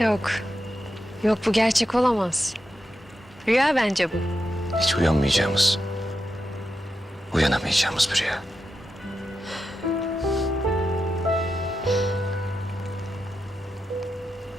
Yok. Yok bu gerçek olamaz. Rüya bence bu. Hiç uyanmayacağımız, uyanamayacağımız bir rüya.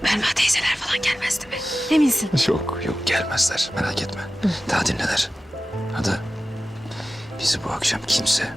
Belma teyzeler falan gelmez değil mi? Eminsin. Yok, yok gelmezler. Merak etme. Daha dinleler. Hadi. Bizi bu akşam kimse,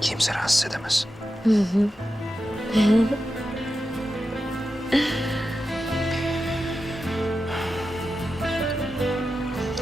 kimse rahatsız edemez.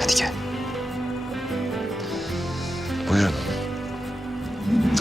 Hadi gel. Buyurun.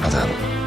Ada Hanım.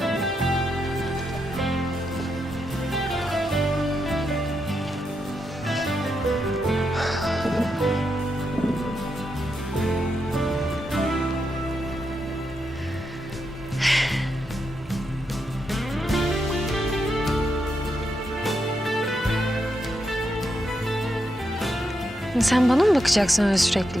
Sen bana mı bakacaksın öyle sürekli?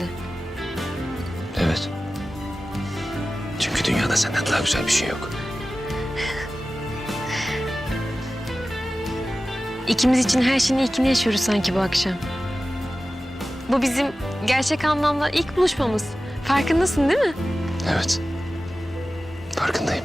Evet. Çünkü dünyada senden daha güzel bir şey yok. İkimiz için her şeyin ilkini yaşıyoruz sanki bu akşam. Bu bizim gerçek anlamda ilk buluşmamız. Farkındasın değil mi? Evet. Farkındayım.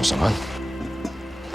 O zaman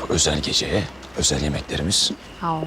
bu özel geceye özel yemeklerimiz Sağ.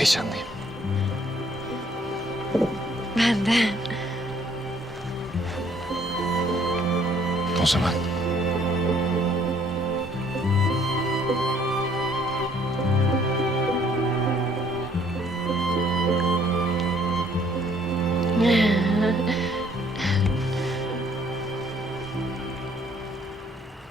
Heyecanlıyım. Ben de. O zaman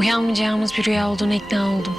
Uyanmayacağımız bir rüya olduğunu ikna oldum.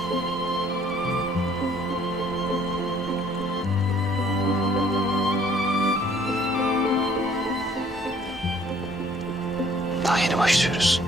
daha yeni başlıyoruz.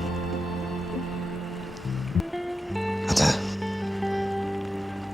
Hadi.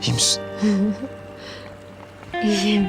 İyi misin? İyiyim.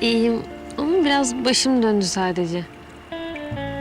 İyiyim ama biraz başım döndü sadece.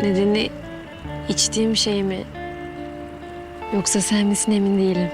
Nedeni içtiğim şey mi? Yoksa sen misin emin değilim.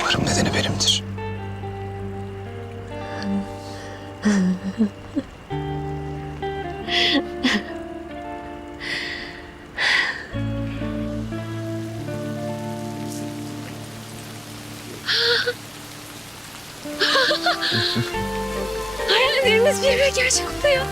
Umarım nedeni benimdir. Hayallerimiz bir bir gerçek oluyor.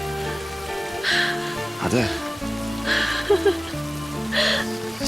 Hadi.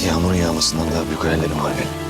Yağmur yağmasından daha büyük hayallerim var benim.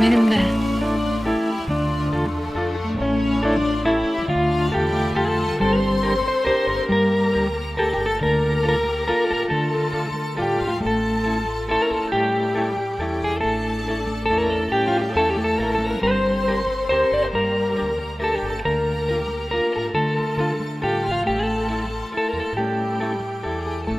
Benim de.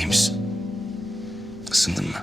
İyi misin? Isındın mı?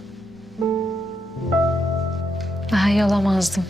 Daha iyi olamazdım.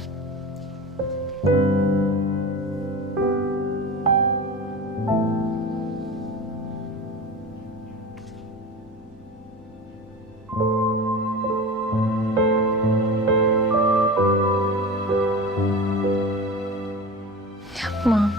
Yapma.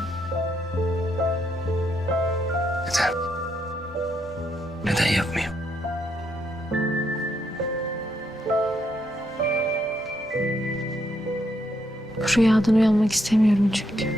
Yeter. Neden yapmayayım? Rüyadan uyanmak istemiyorum çünkü.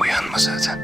Uyanma zaten.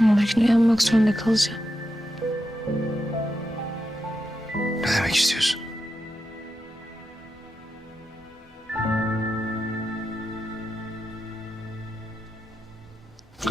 Ama bir gün uyanmak zorunda kalacağım. Ne demek istiyorsun?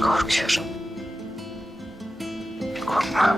Korkuyorum. Korkma.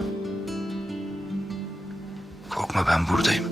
Korkma ben buradayım.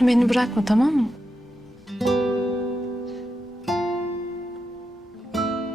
Beni bırakma tamam mı?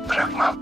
Bırakmam.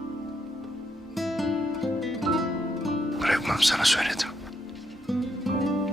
Bırakmam sana söyledim.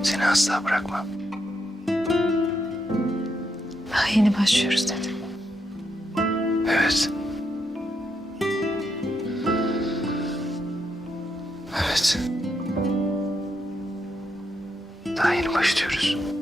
Seni asla bırakmam. Daha yeni başlıyoruz dedim. Başlıyoruz.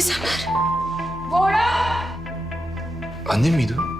Teyzemler. Bora! Annem miydi o?